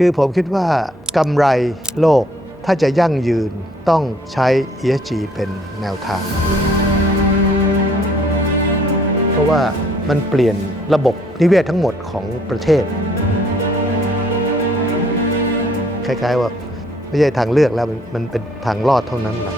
คือผมคิดว่ากำไรโลกถ้าจะยั่งยืนต้องใช้ ESG เป็นแนวทาง เพราะว่ามันเปลี่ยนระบบนิเวศทั้งหมดของประเทศ คล้ายๆว่าไม่ใช่ทางเลือกแล้วมันมันเป็นทางรอดเท่านั้นแหละ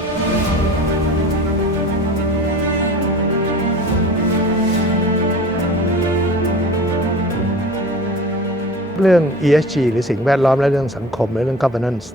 เรื่อง ESG หรือสิ่งแวดล้อมและเรื่องสังคมและเรื่อง governance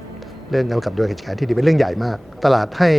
เรื่องการกำกับโดยกิจการที่ดีเป็นเรื่องใหญ่มาก ตลาดให้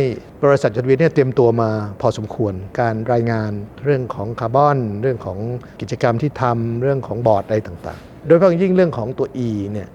บริษัทจดทะเบียนเนี่ยเตรียมตัวมาพอสมควร การรายงานเรื่องของคาร์บอน เรื่องของกิจกรรมที่ทำเรื่องของบอร์ดอะไรต่างๆ โดยเฉพาะยิ่งเรื่องของตัว E เนี่ย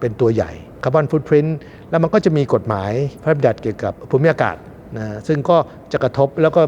เป็นตัวใหญ่คาร์บอนฟุตพิ้นแล้วมันก็จะมีกฎหมายพระราชบัญญัติเกี่ยวกับภูมิอากาศนะซึ่งก็จะกระทบแล้วก็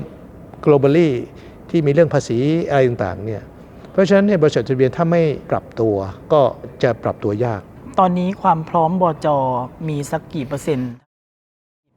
globally ที่มีเรื่องภาษีอะไรต่างๆเนี่ย เพราะฉะนั้นเนี่ยบริษัทจดทะเบียนถ้าไม่ปรับตัว ก็จะปรับตัวยาก ตอนนี้ความพร้อมบจมีสักกี่เปอร์เซ็นต์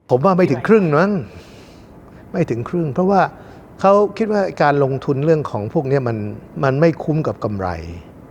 ผมว่าไม่ถึงครึ่งนั้นไม่ถึงครึ่ง เพราะว่าเขาคิดว่าการลงทุนเรื่องของพวกเนี้ยมันมันไม่คุ้มกับกำไร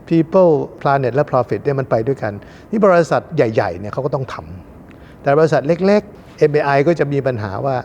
people planet และ profit เนี่ยมันไปด้วยกัน นี่บริษัทใหญ่ๆเนี่ยเขาก็ต้องทำแต่บริษัทเล็ก ๆ MBI ก็จะมีปัญหาว่า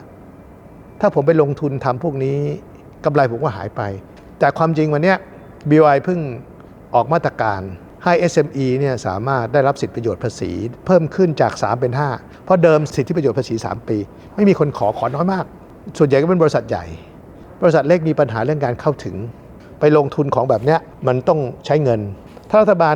ถ้าผมไปลงทุนทำพวกนี้กำไรผมก็หายไป แต่ความจริงวันเนี้ย BOI เพิ่งออกมาตรการให้ SME เนี่ยสามารถได้รับสิทธิประโยชน์ภาษี เพิ่มขึ้นจาก 3 เป็น 5 เพราะเดิมสิทธิประโยชน์ภาษี 3 ปี ไม่มีคนขอขอน้อยมาก ส่วนใหญ่ก็เป็นบริษัทใหญ่ บริษัทเล็กมีปัญหาเรื่องการเข้าถึง ไปลงทุนของแบบเนี้ยมันต้องใช้เงิน ถ้ารัฐบาล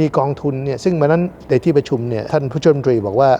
มีกองทุนเนี่ยซึ่งวันนั้นในที่ประชุมเนี่ยท่านผู้ช่วยรัฐมนตรีบอกว่า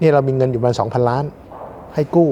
นี่เรามีเงินอยู่ประมาณ2,000 ล้าน ให้กู้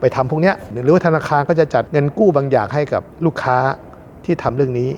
ไปทำพวกเนี้ยหรือว่าธนาคารก็จะจัดเงินกู้บางอย่างให้กับลูกค้าที่ทำเรื่องนี้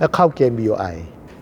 แล้วเข้าเกณฑ์ BOI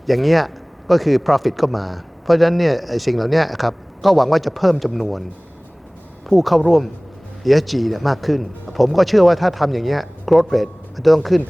อย่างเงี้ยก็คือ profit ก็มา เพราะฉะนั้นเนี่ยสิ่งเหล่านี้ครับก็หวังว่าจะเพิ่มจำนวนผู้เข้าร่วม ESG เนี่ยมากขึ้น ผมก็เชื่อว่าถ้าทำอย่างเงี้ย growth rate มันจะต้องขึ้น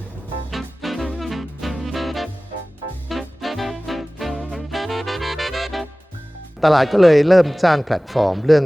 ตลาดก็เลยเริ่มสร้างแพลตฟอร์มเรื่อง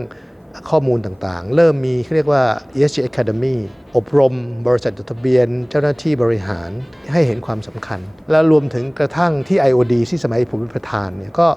ข้อมูลต่างๆ เริ่มมีเขาเรียกว่า ESG Academy อบรมบริษัทจดทะเบียน เจ้าหน้าที่บริหารให้เห็นความสำคัญ แล้วรวมถึงกระทั่งที่ IOD ที่สมัยผมเป็นประธานเนี่ยก็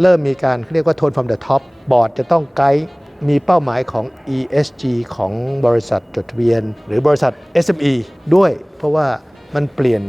เริ่มมีการเขาเรียกว่า tone from the top บอร์ดจะต้องไกด์มีเป้าหมายของ ESG ของบริษัทจดทะเบียน หรือบริษัท SME ด้วย เพราะว่ามันเปลี่ยน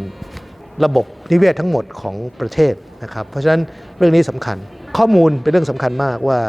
ระบบนิเวศทั้งหมดของประเทศนะครับ เพราะฉะนั้นเรื่องนี้สำคัญ ข้อมูลเป็นเรื่องสำคัญมากว่า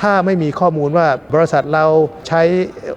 ถ้าไม่มีข้อมูลว่าบริษัทเราใช้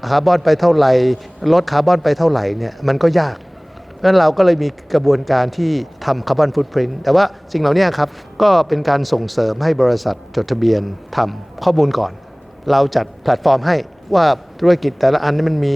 คาร์บอนไปเท่าไหร่ลดคาร์บอนไปเท่าไหร่เนี่ยมันก็ยากเพราะนั้นเราก็เลยมีกระบวนการที่ทำคาร์บอนฟุตพิ้นแต่ว่าสิ่งเหล่านี้ครับ ก็เป็นการส่งเสริมให้บริษัทจดทะเบียนทำข้อมูลก่อน เราจัดแพลตฟอร์มให้ว่าธุรกิจแต่ละอันนี้มันมี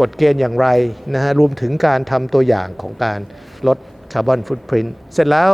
กฎเกณฑ์อย่างไรนะฮะรวมถึงการทำตัวอย่างของการลดคาร์บอนฟุตพิ้นเสร็จแล้ว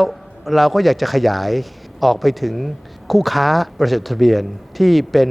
เราก็อยากจะขยาย ออกไปถึงคู่ค้าบริษัทจดทะเบียนที่เป็น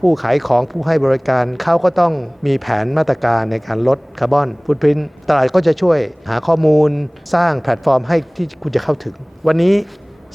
ผู้ขายของผู้ให้บริการเขาก็ต้องมีแผนมาตรการในการลดคาร์บอนฟุตพิ้นตลาดก็จะช่วยหาข้อมูลสร้างแพลตฟอร์มให้ที่คุณจะเข้าถึง วันนี้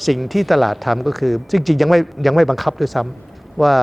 สิ่งที่ตลาดทำก็คือ จริงๆ ยังไม่ยังไม่บังคับด้วยซ้ำว่า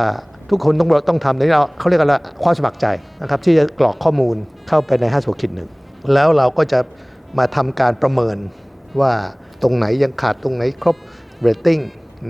ทุกคนต้องต้องทำในเราเขาเรียกอะไรความสมัครใจนะครับที่จะกรอกข้อมูลเข้าไปใน5 6คิดหนึ่งแล้วเราก็จะมาทำการประเมินว่าตรงไหนยังขาดตรงไหนครบ เรตติ้ง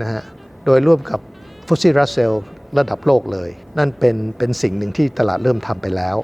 นะฮะโดยร่วมกับฟุตซี่รัสเซลระดับโลกเลย นั่นเป็นเป็นสิ่งหนึ่งที่ตลาดเริ่มทำไปแล้ว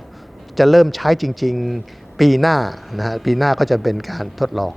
จะเริ่มใช้จริง ๆ ปีหน้านะฮะปีหน้าก็จะเป็นการทดลอง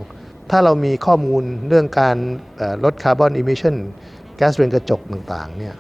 ถ้าเรามีข้อมูลเรื่องการลดคาร์บอนอิมิชันแก๊สเรือนกระจกต่างๆเนี่ย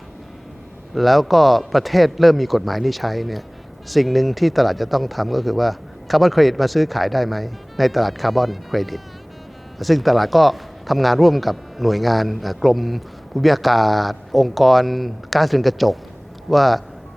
แล้วก็ประเทศเริ่มมีกฎหมายนี้ใช้เนี่ยสิ่งหนึ่งที่ตลาดจะต้องทำก็คือว่าคาร์บอนเครดิตมาซื้อขายได้ไหมในตลาดคาร์บอนเครดิตซึ่งตลาดก็ ทำงานร่วมกับหน่วยงานเอ่อกรมภูมิอากาศ องค์กรก๊าซเรือนกระจก ว่า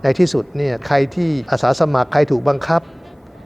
ในที่สุดเนี่ยใครที่อาสาสมัครใครถูกบังคับ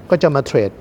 ก็จะมาเทรด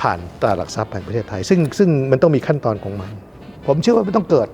ผ่านตลาดหลักทรัพย์แห่งประเทศไทย ซึ่งซึ่งมันต้องมีขั้นตอนของมัน ผมเชื่อว่ามันต้องเกิด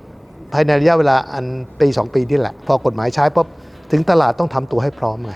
ภายในระยะเวลาอันปีสองปีนี่แหละ พอกฎหมายใช้ปุ๊บถึงตลาดต้องทำตัวให้พร้อมไง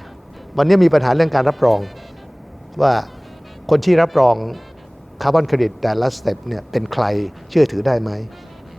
วันนี้มีปัญหาเรื่องการรับรองว่าคนที่รับรองคาร์บอนเครดิตแต่ละสเต็ปเนี่ยเป็นใครเชื่อถือได้ไหม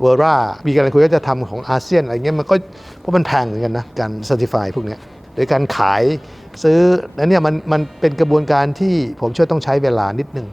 เวอร์รามีการคุยว่าจะทำของอาเซียนอะไรเงี้ยมันก็เพราะมันแพงเหมือนกันนะการเซอร์ติฟายพวกเนี้ยโดยการขายซื้อนั้นเนี่ยมันมันเป็นกระบวนการที่ผมเชื่อต้องใช้เวลานิดนึง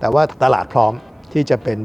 แต่ว่าตลาดพร้อมที่จะเป็น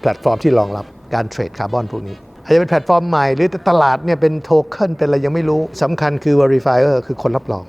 แพลตฟอร์มที่รองรับการเทรดคาร์บอนพวกนี้ อาจจะเป็นแพลตฟอร์มใหม่หรือตลาดเนี่ยเป็นโทเค็นเป็นอะไรยังไม่รู้สำคัญคือ verifier คือคนรับรอง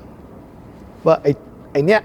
ว่าไอ้ไอ้เนี้ย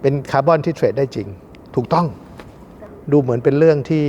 เป็นคาร์บอนที่เทรดได้จริง ถูกต้องดูเหมือนเป็นเรื่องที่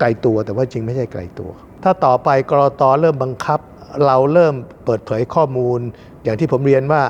ไกลตัวแต่ว่าจริงไม่ใช่ไกลตัว ถ้าต่อไปกรอตเริ่มบังคับ เราเริ่มเปิดเผยข้อมูล อย่างที่ผมเรียนว่า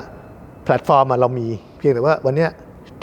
แพลตฟอร์มเรามี เพียงแต่ว่าวันนี้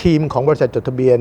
ทีมของบริษัทจดทะเบียน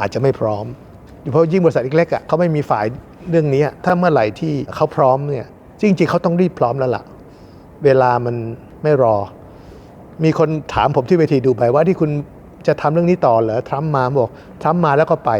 อาจจะไม่พร้อมเพราะยิ่งบริษัทเล็กๆอะเขาไม่มีฝ่ายเรื่องนี้ถ้าเมื่อไหร่ที่เขาพร้อมเนี่ยจริงๆเขาต้องรีบพร้อมแล้วล่ะ เวลามันไม่รอ มีคนถามผมที่เวทีดูไปว่าที่คุณจะทำเรื่องนี้ต่อเหรอทรัมป์มาบอกทรัมป์มาแล้วก็ไป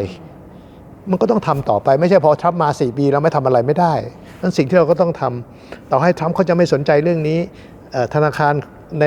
มันก็ต้องทำต่อไปไม่ใช่พอทรัมป์มาสี่ปีแล้วไม่ทำอะไรไม่ได้นั่นสิ่งที่เราก็ต้องทำต่อให้ทรัมป์เขาจะไม่สนใจเรื่องนี้ธนาคารใน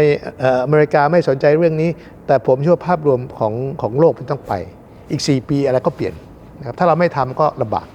อเมริกาไม่สนใจเรื่องนี้ แต่ผมเชื่อว่าภาพรวมของของโลกมันต้องไป อีก 4 ปีอะไรก็เปลี่ยนนะครับถ้าเราไม่ทำก็ลำบาก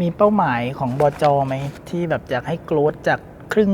มีเป้าหมายของบจไหมที่แบบอยากให้โกรธจากครึ่ง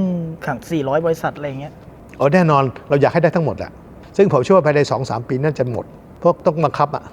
ขัง400 บริษัทอะไรเงี้ยอ๋อแน่นอนเราอยากให้ได้ทั้งหมดอะซึ่งผมเชื่อว่าภายในสองสามปีน่าจะหมด เพราะต้องบังคับอะ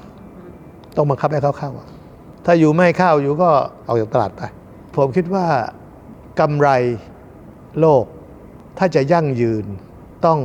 ต้องบังคับให้เขาเข้าอะ ถ้าอยู่ไม่เข้าอยู่ก็ออกจากตลาดไป ผมคิดว่ากำไรโลก ถ้าจะยั่งยืนต้อง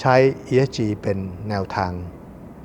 ใช้ ESG เป็นแนวทาง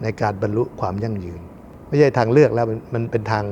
ในการบรรลุความยั่งยืน ไม่ใช่ทางเลือกแล้วมันมันเป็นทาง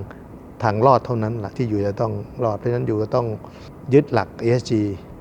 ทางรอดเท่านั้นละที่อยู่จะต้องรอดเพราะฉะนั้นอยู่ก็ต้องยึดหลัก ESG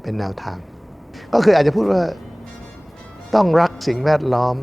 เป็นแนวทาง ก็คืออาจจะพูดว่าต้องรักสิ่งแวดล้อม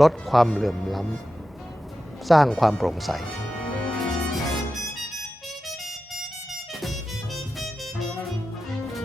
ลดความเหลื่อมล้ำ สร้างความโปร่งใส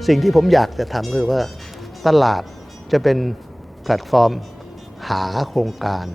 สิ่งที่ผมอยากจะทำคือว่าตลาดจะเป็นแพลตฟอร์มหาโครงการ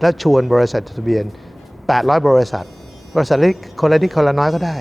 และชวนบริษัทจดทะเบียน 800 บริษัท บริษัทเล็กคนละนิดคนละน้อยก็ได้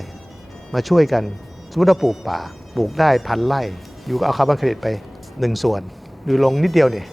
มาช่วยกัน สมมติเราปลูกป่าปลูกได้พันไร่ อยู่ก็เอาคาร์บอนเครดิตไป 1 ส่วนอยู่ลงนิดเดียวเนี่ย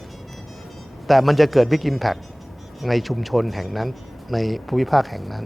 แต่มันจะเกิด Big Impact ในชุมชนแห่งนั้นในภูมิภาคแห่งนั้น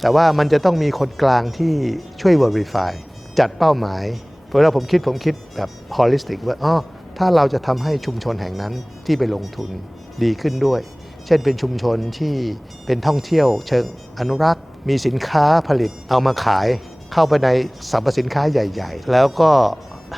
แต่ว่ามันจะต้องมีคนกลางที่ช่วย Verify จัดเป้าหมาย เพราะเราผมคิดผมคิดแบบ holistic ว่าอ๋อถ้าเราจะทำให้ชุมชนแห่งนั้นที่ไปลงทุนดีขึ้นด้วย เช่นเป็นชุมชนที่เป็นท่องเที่ยว เชิงอนุรักษ์ มีสินค้าผลิตเอามาขาย เข้าไปในสรรพสินค้าใหญ่ ๆ แล้วก็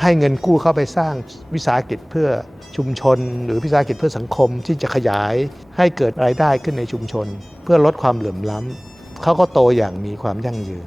ให้เงินกู้เข้าไปสร้างวิสาหกิจเพื่อชุมชน หรือวิสาหกิจเพื่อสังคมที่จะขยายให้เกิดรายได้ขึ้นในชุมชน เพื่อลดความเหลื่อมล้ำเขาก็โตอย่างมีความยั่งยืน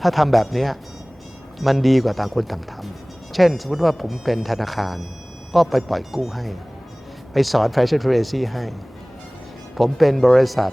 ถ้าทำแบบนี้ มันดีกว่าต่างคนต่างทำเช่น สมมติว่าผมเป็นธนาคาร ก็ไปปล่อยกู้ให้ ไปสอน Fashion Literacy ให้ ผมเป็นบริษัท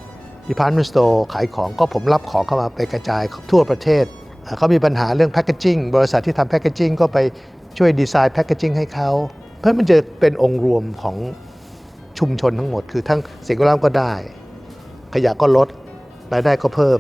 Department Store ขายของก็ผมรับของเข้ามาไปกระจายทั่วประเทศเขามีปัญหาเรื่อง Packaging บริษัทที่ทำ Packaging ก็ไปช่วยดีไซน์ Packaging ให้เขา เพื่อมันจะเป็นองค์รวมของชุมชนทั้งหมด คือทั้งสิ่งแวดล้อมก็ได้ ขยะก็ลดรายได้ก็เพิ่ม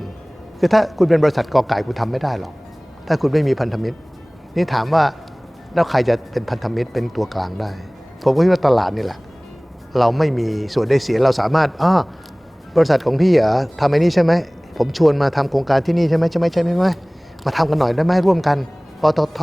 คือถ้าคุณเป็นบริษัทกอไก่คุณทำไม่ได้หรอก ถ้าคุณไม่มีพันธมิตร นี่ถามว่าแล้วใครจะเป็นพันธมิตรเป็นตัวกลางได้ ผมก็คิดว่าตลาดนี่แหละ เราไม่มีส่วนได้เสียเราสามารถอ้อบริษัทของพี่เหรอทำไอ้นี่ใช่ไหมผมชวนมาทำโครงการที่นี่ใช่ไหมใช่ไหมใช่ไหมไหมมาทำกันหน่อยได้ไหมร่วมกันปตท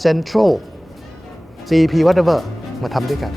เซ็นทรัล CP whatever มาทำด้วยกัน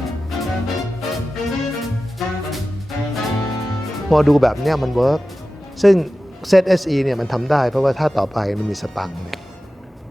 พอดูแบบเนี้ยมันเวิร์กซึ่ง ZSE เนี่ยมันทำได้เพราะว่าถ้าต่อไปมันมีสตังค์เนี่ย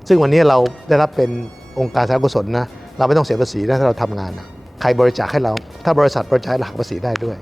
ซึ่งวันนี้เราได้รับเป็นองค์การสาธารณกุศลนะเราไม่ต้องเสียภาษีนะถ้าเราทำงานนะใครบริจาคให้เรา ถ้าบริษัทบริจาคห้เราหักภาษีได้ด้วย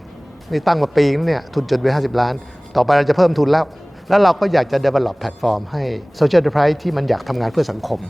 นี่ตั้งมาปีนึงเนี่ยทุนจนไป50 ล้าน ต่อไปเราจะเพิ่มทุนแล้ว แล้วเราก็อยากจะ develop แพลตฟอร์มให้ social enterprise ที่มันอยากทำงานเพื่อสังคม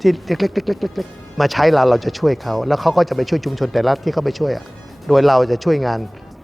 ที่เล็กๆๆๆมาใช้เราเราจะช่วยเขา แล้วเขาก็จะไปช่วยชุมชนแต่ละที่เขาไปช่วยอะโดยเราจะช่วยงาน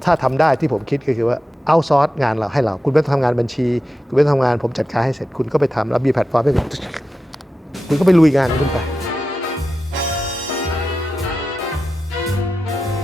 ถ้าทำได้ที่ผมคิดก็คือว่า เอาซอร์สงานเราให้เรา คุณไม่ต้องทำงานบัญชี คุณไม่ต้องทำงานผมจัดการให้เสร็จ คุณก็ไปทำแล้วมีแพลตฟอร์มให้คุณคุณก็ไปลุยงานคุณไป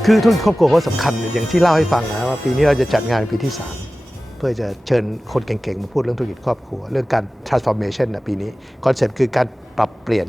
คือธุรกิจครอบครัวก็สำคัญอย่างที่เล่าให้ฟังนะว่าปีนี้เราจะจัดงานปีที่ 3 เพื่อจะเชิญคนเก่งๆ มาพูดเรื่องธุรกิจครอบครัว เรื่องการ transformation นะปีนี้คอนเซ็ปต์คือการปรับเปลี่ยน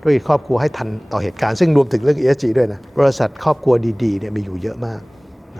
ธุรกิจครอบครัวให้ทันต่อเหตุการณ์ซึ่งรวมถึงเรื่อง ESG ด้วยนะบริษัทครอบครัวดีๆเนี่ยมีอยู่เยอะมาก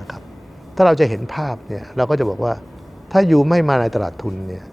นะครับ ถ้าเราจะเห็นภาพเนี่ยเราก็จะบอกว่า ถ้าอยู่ไม่มาในตลาดทุนเนี่ย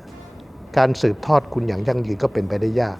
การสืบทอดคุณอย่างยั่งยืนก็เป็นไปได้ยาก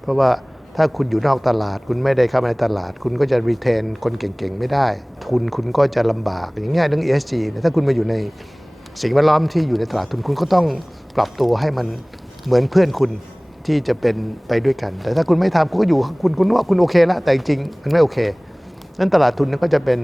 เพราะว่าถ้าคุณอยู่นอกตลาด คุณไม่ได้เข้ามาในตลาด คุณก็จะรีเทนคนเก่งๆไม่ได้ ทุนคุณก็จะลำบาก อย่างเงี้ยเรื่อง ESG เนี่ยถ้าคุณมาอยู่ในสิ่งแวดล้อมที่อยู่ในตลาดทุนคุณก็ต้องปรับตัวให้มันเหมือนเพื่อนคุณที่จะเป็นไปด้วยกัน แต่ถ้าคุณไม่ทำคุณก็อยู่คุณคุณว่าคุณโอเคล้วแต่จริงมันไม่โอเคนั้นตลาดทุนนั้นก็จะเป็น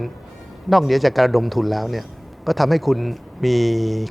นอกเหนือจากการดมทุนแล้วเนี่ยก็ทำให้คุณมี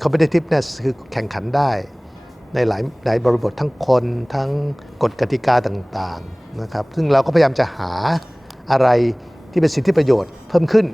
competitiveness คือแข่งขันได้ ในหลายหลายบริบททั้งคนทั้งกฎกติกาต่างๆนะครับซึ่งเราก็พยายามจะหาอะไรที่เป็นสิทธิประโยชน์เพิ่มขึ้น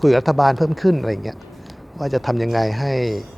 คุยกับรัฐบาลเพิ่มขึ้นอะไรเงี้ยว่าจะทำยังไงให้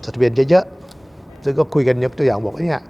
จดทะเบียนเยอะๆซึ่งก็คุยกันยกตัวอย่างบอกเนี่ย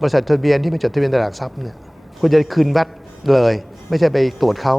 บริษัทจดทะเบียนที่ไม่จดทะเบียนตลาดหลักทรัพย์เนี่ยควรจะคืนแวตเลย ไม่ใช่ไปตรวจเขา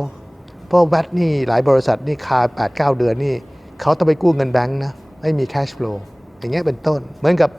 เพราะแวตนี่หลายบริษัทนี่คา 8-9 เดือนนี่เขาต้องไปกู้เงินแบงค์นะ ไม่มี cash flow อย่างเงี้ยเป็นต้น เหมือนกับ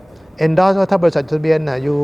endorse ว่าถ้าบริษัททะเบียนนะอยู่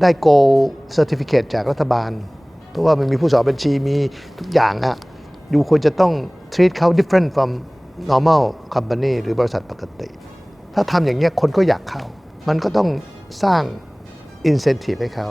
ได้ go certificate จากรัฐบาล เพราะว่ามันมีผู้สอบบัญชีมีทุกอย่างอะอยู่ควรจะต้อง treat เขา different from normal company หรือบริษัทปกติ ถ้าทำอย่างเงี้ยคนก็อยากเข้า มันก็ต้องสร้าง incentive ให้เขา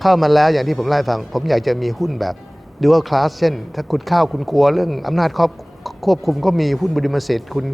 เข้ามาแล้วอย่างที่ผมเล่าให้ฟัง ผมอยากจะมีหุ้นแบบ dual class เช่น ถ้าคุณข้าวคุณกลัวเรื่องอำนาจครอบควบคุมก็มีหุ้นบริมสิทธิ์คุณ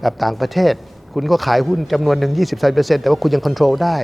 แบบต่างประเทศ คุณก็ขายหุ้นจำนวนหนึ่ง20-30%แต่ว่าคุณยัง control ได้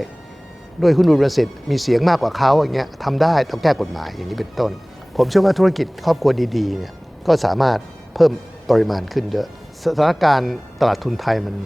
ด้วยหุ้นบริสิทธิ์มีเสียงมากกว่าเขาอย่างเงี้ยทำได้ต้องแก้กฎหมายอย่างนี้เป็นต้น ผมเชื่อว่าธุรกิจครอบครัวดีๆเนี่ยก็สามารถเพิ่มปริมาณขึ้นเยอะสถานการณ์ตลาดทุนไทยมัน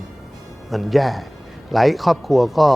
มันแย่ หลายครอบครัวก็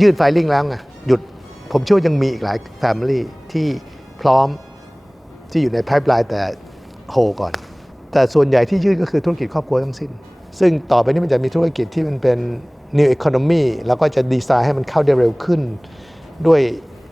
ยื่นไฟลิ่งแล้วไงหยุดผมเชื่อยังมีอีกหลายแฟมิลี่ที่พร้อม ที่อยู่ในไพ p e ไลน์แต่โฮก่อน แต่ส่วนใหญ่ที่ยื่นก็คือธุรกิจครอบครัวทั้งสิ้น ซึ่งต่อไปนี้มันจะมีธุรกิจที่มันเป็น new economy แล้วก็จะดีไซน์ให้มันเข้าได้เร็วขึ้น ด้วย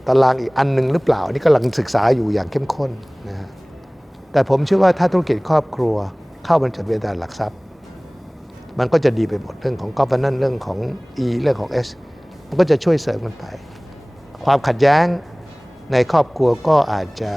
ตารางอีกอันหนึ่งหรือเปล่า นี่กำลังศึกษาอยู่อย่างเข้มข้นนะฮะแต่ผมเชื่อว่าถ้าธุรกิจครอบครัวเข้าบรรจดทะเบียนตลาดหลักทรัพย์ มันก็จะดีไปหมดเรื่องของ governance เรื่องของ E เรื่องของ S มันก็จะช่วยเสริมกันไป ความขัดแย้งในครอบครัวก็อาจจะ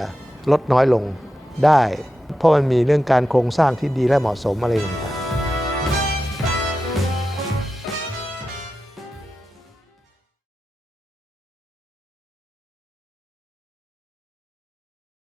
ลดน้อยลงได้ เพราะมันมีเรื่องการโครงสร้างที่ดีและเหมาะสมอะไรต่าง